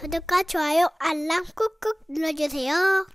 구독과 좋아요, 알람 꾹꾹 눌러주세요.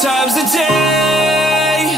Times a day.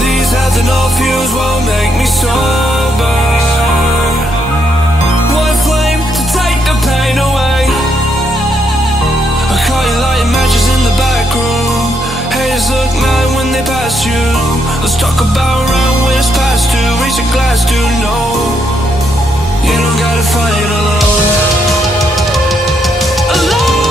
These ethanol fumes won't make me sober. One flame to take the pain away. I caught you lighting matches in the back room. Haters look mad when they pass you. Let's talk about around when it's past due. Raise a glass to know. You don't gotta fight alone.